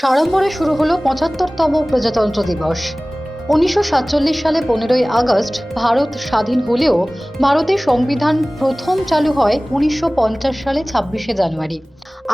সাড়ম্বরে শুরু হলো পঁচাত্তরতম প্রজাতন্ত্র দিবস। উনিশশো সাতচল্লিশ সালে পনেরোই আগস্ট ভারত স্বাধীন হলেও ভারতের সংবিধান প্রথম চালু হয় উনিশশো পঞ্চাশ সালে ছাব্বিশে জানুয়ারি।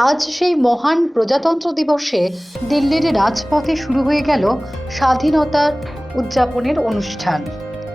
আজ সেই মহান প্রজাতন্ত্র দিবসে দিল্লির রাজপথে শুরু হয়ে গেল স্বাধীনতার উদযাপনের অনুষ্ঠান।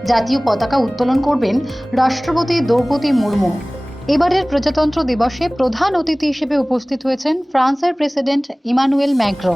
জাতীয় পতাকা উত্তোলন করবেন রাষ্ট্রপতি দ্রৌপদী মুর্মু। এবারের প্রজাতন্ত্র দিবসে প্রধান অতিথি হিসেবে উপস্থিত হয়েছেন ফ্রান্সের প্রেসিডেন্ট ইমানুয়েল ম্যাক্রো।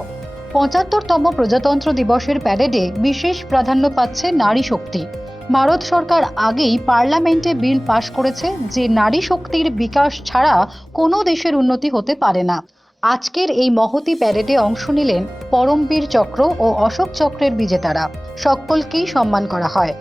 পঁচাত্তরতম প্রজাতন্ত্র দিবসের প্যারেডে বিশেষ প্রাধান্য পাচ্ছে নারী শক্তি। ভারত সরকার আগেই পার্লামেন্টে বিল পাশ করেছে যে নারী শক্তির বিকাশ ছাড়া কোনো দেশের উন্নতি হতে পারে না। আজকের এই মহতি প্যারেডে অংশ নিলেন পরমবীর চক্র ও অশোক চক্রের বিজেতারা। সকলকেই সম্মান করা হয়।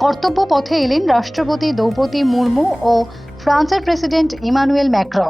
কর্তব্য পথে এলেন রাষ্ট্রপতি দ্রৌপদী মুর্মু ও ফ্রান্সের প্রেসিডেন্ট ইমানুয়েল ম্যাক্র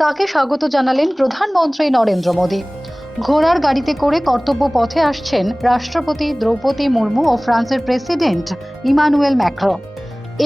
তাকে স্বাগত জানালেন প্রধানমন্ত্রী নরেন্দ্র মোদী। ঘোড়ার গাড়িতে করে কর্তব্য পথে আসছেন রাষ্ট্রপতি দ্রৌপদী মুর্মু ও ফ্রান্সের প্রেসিডেন্ট ইমানুয়েল ম্যাক্র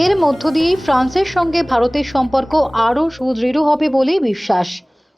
এর মধ্য দিয়েই ফ্রান্সের সঙ্গে ভারতের সম্পর্ক আরও সুদৃঢ় হবে বলেই বিশ্বাস।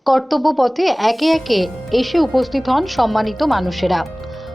কর্তব্য পথে একে একে এসে উপস্থিত হন সম্মানিত মানুষেরা।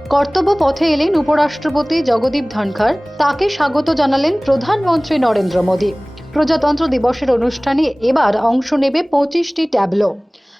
কর্তব্য পথে এলেন উপরাষ্ট্রপতি জগদীপ ধনখড়। তাকে স্বাগত জানালেন প্রধানমন্ত্রী নরেন্দ্র মোদী। প্রজাতন্ত্র দিবসের অনুষ্ঠানে এবার অংশ নেবে পঁচিশটি ট্যাবলো।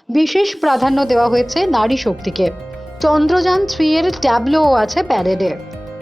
বিশেষ প্রাধান্য দেওয়া হয়েছে নারী শক্তিকে। চন্দ্রযান থ্রি এর ট্যাবলোও আছে প্যারেডে।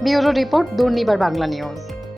Bureau report Durnibar Bangla news.